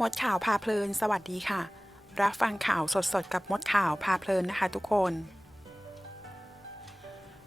มดข่าวพาเพลิน สวัสดีค่ะ รับฟังข่าวสดๆ กับมดข่าวพาเพลินนะคะทุกคน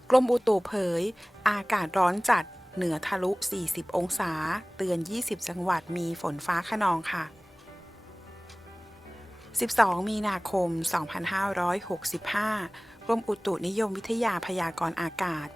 กรมอุตุเผย อากาศร้อนจัดเหนือทะลุ 40 องศา เตือน 20 จังหวัดมีฝนฟ้าขนองค่ะ 12 มีนาคม 2565 กรมอุตุนิยมวิทยาพยากรณ์อากาศ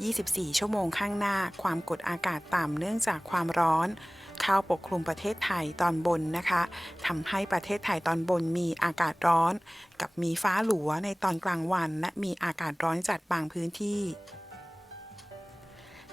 24 ชั่วโมงข้างหน้า ความกดอากาศต่ำเนื่องจากความร้อน เข้าปกคลุมประเทศไทยตอนบนนะคะทำให้ประเทศไทยตอนบนมีอากาศร้อน กับมีฟ้าหลัวในตอนกลางวัน และมีอากาศร้อนจัดบางพื้นที่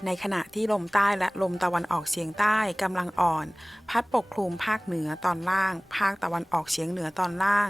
ในขณะที่ลมใต้และลมตะวันออกเฉียงใต้กำลังอ่อน พัดปกคลุมภาคเหนือตอนล่าง ภาคตะวันออกเฉียงเหนือตอนล่าง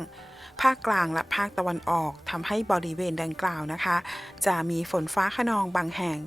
ภาคกลางและภาคตะวันออกทำให้บริเวณดังกล่าวนะคะ จะมีฝนฟ้าขนองบางแห่ง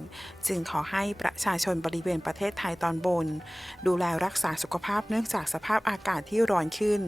จึงขอให้ประชาชนบริเวณประเทศไทยตอนบน ดูแลรักษาสุขภาพเนื่องจากสภาพอากาศที่ร้อนขึ้น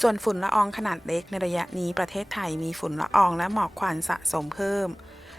ส่วนฝุ่นละอองขนาดเล็กในระยะนี้ประเทศไทยมีฝุ่นละอองและหมอกควันสะสมเพิ่ม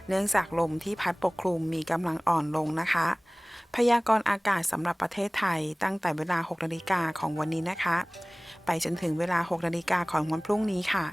เนื่องจากลมที่พัดปกคลุมมีกำลังอ่อนลงนะคะ พยากรณ์อากาศสำหรับประเทศไทยตั้งแต่เวลา 6 นาฬิกาของวันนี้นะคะ ไปจนถึงเวลา 6 นาฬิกาของวันพรุ่งนี้ค่ะ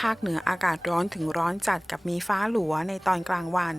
ภาคเหนืออากาศร้อนถึงร้อนจัดกับมีฟ้าหลัวในตอนกลางวัน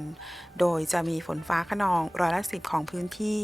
โดยจะมีฝนฟ้าขนองร้อยละสิบของพื้นที่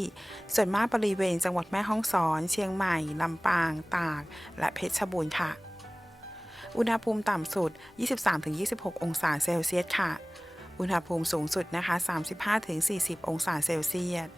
ส่วนมากบริเวณจังหวัดแม่ฮ่องสอน เชียงใหม่ ลำปาง ตาก และเพชรบูรณ์ค่ะ อุณหภูมิต่ำสุด 23-26 องศาเซลเซียสค่ะ อุณหภูมิสูงสุดนะคะ 35-40 องศาเซลเซียส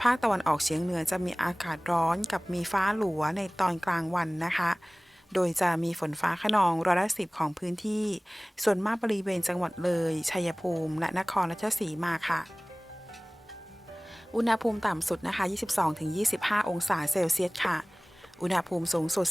ภาคตะวันออกเฉียงเหนือจะมีอากาศร้อนกับมีฟ้าหลัวในตอนกลางวันนะคะ โดยจะมีฝนฟ้าขนองร้อยละสิบของพื้นที่ ส่วนมากบริเวณจังหวัดเลย ชัยภูมิ และนครราชสีมาค่ะอุณหภูมิต่ำสุดนะคะ 22-25 องศาเซลเซียสค่ะ อุณหภูมิสูงสุด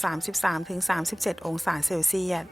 33-37 องศาเซลเซียส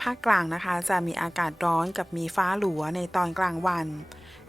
ภาคกลางนะคะจะมีอากาศร้อนกับมีฟ้าหลัวในตอนกลางวัน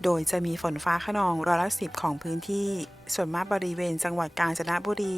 โดยจะมีฝนฟ้าขนองร้อยละสิบของพื้นที่ ส่วนมากบริเวณจังหวัดกาญจนบุรี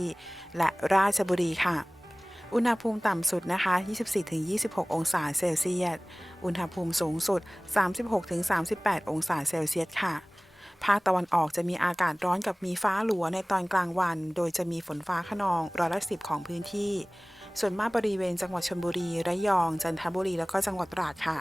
และราชบุรีค่ะอุณหภูมิต่ำสุดนะคะ 24-26 องศาเซลเซียส อุณหภูมิสูงสุด 36-38 องศาเซลเซียสค่ะ ภาคตะวันออกจะมีอากาศร้อนกับมีฟ้าหลัวในตอนกลางวัน โดยจะมีฝนฟ้าขนองร้อยละสิบของพื้นที่ ส่วนมากบริเวณจังหวัดชลบุรี ระยอง จันทบุรี แล้วก็จังหวัดตราดค่ะ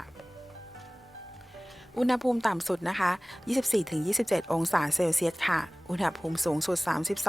อุณหภูมิต่ำสุดนะคะ 24-27 องศาเซลเซียสค่ะ อุณหภูมิสูงสุด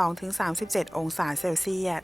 32-37 องศาเซลเซียส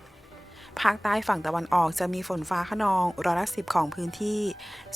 ภาคใต้ฝั่งตะวันออกจะมีฝนฟ้าขนองร้อยละสิบของพื้นที่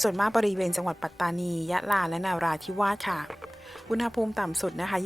ส่วนมากบริเวณจังหวัดปัตตานี ยะลา และนาราธิวาสค่ะ อุณหภูมิต่ำสุดนะคะ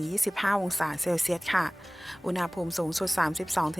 22-25 องศาเซลเซียสค่ะ อุณหภูมิสูงสุด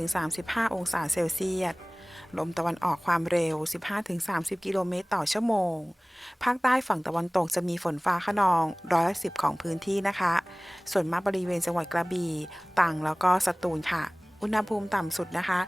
32-35 องศาเซลเซียส ลมตะวันออกความเร็ว 15-30 กิโลเมตรต่อชั่วโมง ภาคใต้ฝั่งตะวันตกจะมีฝนฟ้าขนองร้อยละสิบของพื้นที่นะคะ ส่วนมากบริเวณจังหวัดกระบี่ตรังแล้วก็สตูลค่ะ อุณหภูมิต่ำสุดนะคะ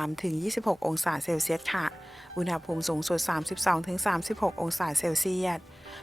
23-26 องศาเซลเซียสค่ะ อุณหภูมิสูงสุด 32-36 องศาเซลเซียส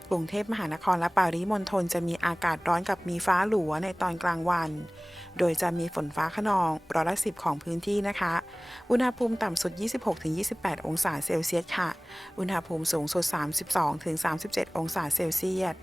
กรุงเทพมหานครและปริมณฑลจะมีอากาศร้อนกับมีฟ้าหลัวในตอนกลางวัน โดยจะมีฝนฟ้าขนองร้อยละสิบของพื้นที่นะคะ อุณหภูมิต่ำสุด 26-28 องศาเซลเซียสค่ะ อุณหภูมิสูงสุด 32-37 องศาเซลเซียส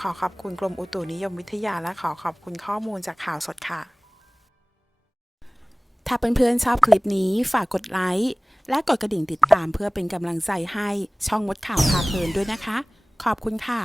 ขอขอบคุณกรมอุตุนิยมวิทยาและขอขอบคุณข้อมูลจากข่าวสดค่ะ ถ้าเพื่อนๆชอบคลิปนี้ฝากกดไลค์และกดกระดิ่งติดตามเพื่อเป็นกำลังใจให้ช่องมดข่าวพาเพลินด้วยนะคะ ขอบคุณค่ะ